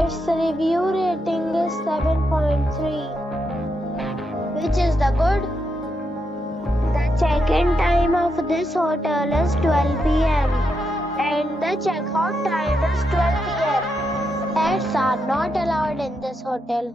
Its review rating is 7.3, which is the good. The check-in time of this hotel is 12 pm and the check-out time is 12 pm. Pets are not allowed in this hotel.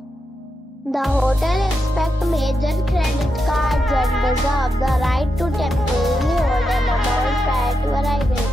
The hotel expects major credit cards and reserve the right to temporarily hold an amount prior to arrival.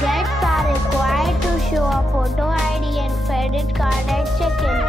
Guests are required show a photo ID and credit card at check-in.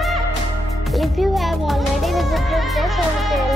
If you have already visited this hotel,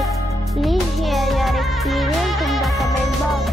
please share your experience in the comment box.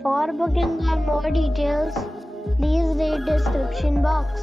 For booking or more details, please read the description box.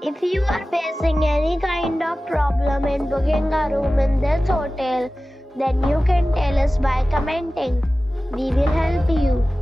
If you are facing any kind of problem in booking a room in this hotel, then you can tell us by commenting. We will help you.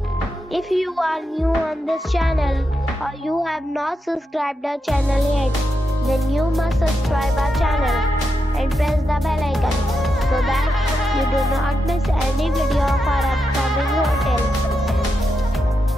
If you are new on this channel or you have not subscribed our channel yet, then you must subscribe our channel and press the bell icon so that you do not miss any video of our upcoming hotel.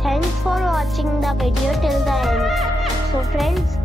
Thanks for watching the video till the end.